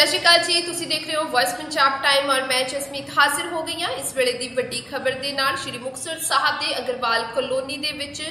ਸਤਿ ਸ਼੍ਰੀ ਅਕਾਲ ਜੀ, ਤੁਸੀਂ ਦੇਖ ਰਹੇ ਹੋ ਵੌਇਸ ਪੰਜਾਬ ਟਾਈਮ ਔਰ ਮੈਂ ਜਸਮੀਤ ਹਾਜ਼ਰ ਹੋ ਗਈ ਹਾਂ। ਇਸ ਵੇਲੇ ਦੀ ਵੱਡੀ ਖਬਰ ਦੇ ਨਾਲ ਸ਼੍ਰੀ ਮੁਕਤਸਰ ਸਾਹਿਬ ਦੇ ਅਗਰਵਾਲ ਕਲੋਨੀ ਦੇ ਵਿੱਚ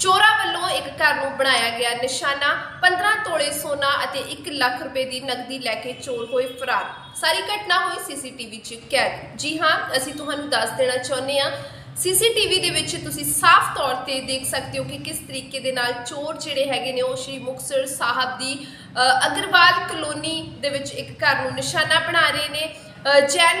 ਚੋਰਾਂ ਵੱਲੋਂ ਇੱਕ ਘਰ ਨੂੰ ਬਣਾਇਆ ਗਿਆ ਨਿਸ਼ਾਨਾ 15 ਤੋਲੇ ਸੋਨਾ ਅਤੇ 1 ਲੱਖ ਰੁਪਏ ਦੀ ਨਕਦੀ ਲੈ ਕੇ ਚੋਰ ਹੋਏ ਫਰਾਰ। ਸਾਰੀ ਘਟਨਾ ਹੋਈ ਸੀਸੀਟੀਵੀ 'ਚ ਕੈਦ। ਜੀ ਹਾਂ, ਅਸੀਂ ਤੁਹਾਨੂੰ ਦੱਸ ਦੇਣਾ ਚਾਹੁੰਦੇ ਹਾਂ ਸੀਸੀਟੀਵੀ ਦੇ ਵਿੱਚ ਤੁਸੀਂ ਸਾਫ਼ ਤੌਰ ਤੇ ਦੇਖ ਸਕਦੇ ਹੋ ਕਿ ਕਿਸ ਤਰੀਕੇ ਦੇ ਨਾਲ ਚੋਰ ਜਿਹੜੇ ਹੈਗੇ ਨੇ ਉਹ ਸ਼੍ਰੀ ਮੁਕਤਸਰ ਸਾਹਿਬ ਦੀ ਅ, ਅਗਰਵਾਲ ਕਲੋਨੀ ਦੇ ਵਿੱਚ ਇੱਕ ਘਰ ਨੂੰ ਨਿਸ਼ਾਨਾ ਬਣਾ ਰਹੇ ਨੇ। ਜੈਨ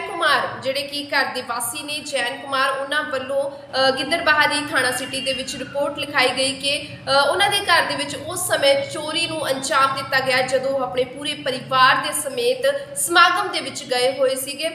ਕੁਮਾਰ ਜਿਹੜੇ ਕਿ ਘਰ ਦੇ ਵਾਸੀ ਨੇ ਜੈਨ ਕੁਮਾਰ ਉਹਨਾਂ ਵੱਲੋਂ ਅ, ਗਿੱਦੜਬਾਹਾ ਥਾਣਾ ਸਿਟੀ ਦੇ ਵਿੱਚ ਰਿਪੋਰਟ ਲਿਖਾਈ ਗਈ ਕਿ ਉਹਨਾਂ ਦੇ ਘਰ ਦੇ ਵਿੱਚ ਉਸ ਸਮੇਂ ਚੋਰੀ ਨੂੰ ਅੰਜਾਮ ਦਿੱਤਾ ਗਿਆ ਜਦੋਂ ਉਹ ਆਪਣੇ ਪੂਰੇ ਪਰਿਵਾਰ ਦੇ ਸਮੇਤ ਸਮਾਗਮ ਦੇ ਵਿੱਚ ਗਏ ਹੋਏ ਸੀਗੇ।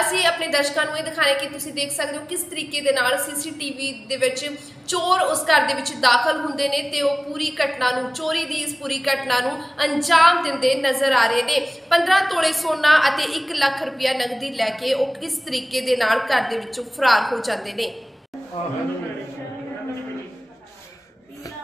ਅਸੀਂ ਆਪਣੇ ਦਰਸ਼ਕਾਂ ਨੂੰ ਇਹ ਦਿਖਾਣੇ ਕਿ ਤੁਸੀਂ ਦੇਖ ਸਕਦੇ ਹੋ ਕਿਸ ਤਰੀਕੇ ਦੇ ਨਾਲ ਸੀਸੀਟੀਵੀ ਦੇ ਵਿੱਚ ਚੋਰ ਉਸ ਘਰ ਦੇ ਵਿੱਚ ਦਾਖਲ ਹੁੰਦੇ ਨੇ ਤੇ ਉਹ ਪੂਰੀ ਘਟਨਾ ਨੂੰ ਚੋਰੀ ਦੀ ਇਸ ਪੂਰੀ ਘਟਨਾ ਨੂੰ ਅੰਜਾਮ ਦਿੰਦੇ ਨਜ਼ਰ ਆ ਰਹੇ ਨੇ। 15 ਤੋਲੇ ਸੋਨਾ ਅਤੇ 1 ਲੱਖ ਰੁਪਇਆ ਨਗਦੀ ਲੈ ਕੇ ਉਹ ਕਿਸ ਤਰੀਕੇ ਦੇ ਨਾਲ ਘਰ ਦੇ ਵਿੱਚੋਂ ਫਰਾਰ ਹੋ ਜਾਂਦੇ ਨੇ?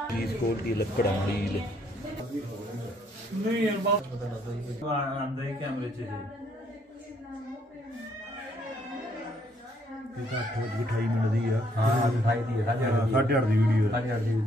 ਫਰੀਦਕੋਟ ਦੀ ਲੱਕੜਾਂ ਡੀਲ ਨਹੀਂ ਯਾਰ ਬਾਪ ਆਂਦਾ ਹੀ ਕੈਮਰੇ 'ਚ ਸੀ ਇਹ ਤਾਂ 8 ਵਜੇ 28 ਮਿੰਟ ਦੀ ਆ ਹਾਂ ਦਿਖਾਈ ਦੀ ਹੈ ਸਾਢੇ ਅੱਠ ਦੀ 8:30 ਦੀ ਵੀਡੀਓ ਹੈ ਸਾਢੇ ਅੱਠ ਦੀ ਵੀ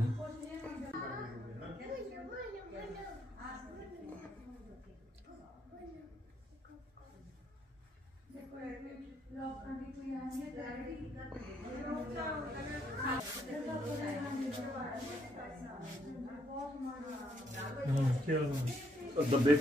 ਦੱਬੇ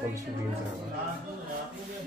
ਪੈਰਾਂ ਨਾਲ ਹੁੰਦਾ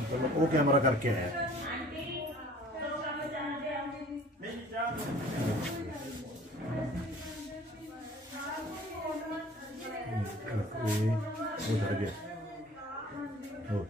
ਮਤਲਬ ਉਹ ਕੈਮਰਾ ਕਰਕੇ ਆਇਆ। ਉਹ ਡਰ ਗਿਆ ਹੋਰ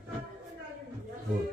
ਹੋਰ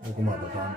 ਉਹ ਕੁਮਾਰ ਦਾ ਤਾਂ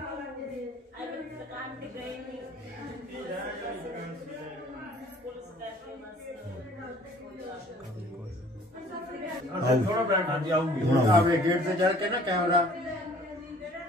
ਥੋੜਾ ਬੈਠ ਹਾਂਜੀ ਆਊਗੀ ਹੁਣ ਆਊਗੀ। ਆਵੇ ਗੇਟ ਤੇ ਚੜ ਕੇ ਨਾ ਕੈਮਰਾ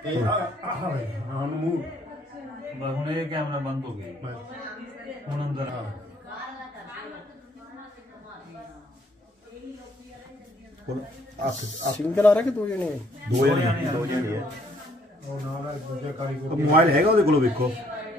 ਤੇ ਆਹ ਹਾਂ ਹੁਣ ਆ ਸਿੰਗਲ ਆ ਰਿਹਾ ਕਿ ਦੋ ਜਣੇ? ਦੋ ਜਣੇ। ਦੋ ਜਣੇ ਆ। ਉਹ ਨਾਲ ਦੂਜਾ ਕਾਰੀਗਰ ਉਹ ਮੋਬਾਈਲ ਹੈਗਾ ਉਹਦੇ ਕੋਲ ਵੇਖੋ।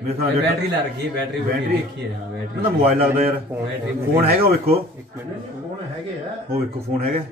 ਮੇਰੇ ਸਾਹ ਬੈਟਰੀ ਲੱਗ ਗਈ ਬੈਟਰੀ ਬੈਟਰੀ? ਦੇਖੀ ਹੈ ਹਾਂ ਬੈਟਰੀ। ਨਾ ਮੋਬਾਈਲ ਲੱਗਦਾ ਯਾਰ। ਬੈਟਰੀ ਫੋਨ ਹੈਗਾ ਉਹ ਵੇਖੋ। ਫੋਨ ਹੈਗੇ ਆ। ਉਹ ਵੇਖੋ ਫੋਨ ਹੈਗਾ।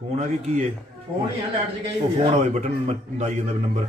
ਫੋਨ ਆ ਕਿ ਕੀ ਹੈ ਫੋਨ ਹੀ ਲੈਟ ਚ ਗਈ ਉਹ ਫੋਨ ਹੋਵੇ ਬਟਨ ਲਾਈ ਜਾਂਦਾ ਨੰਬਰ।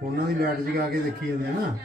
ਫੋਨਾਂ ਦੀ ਲਾਈਟ ਜਗਾ ਕੇ ਦੇਖੀ ਜਾਂਦੇ ਆ ਨਾ।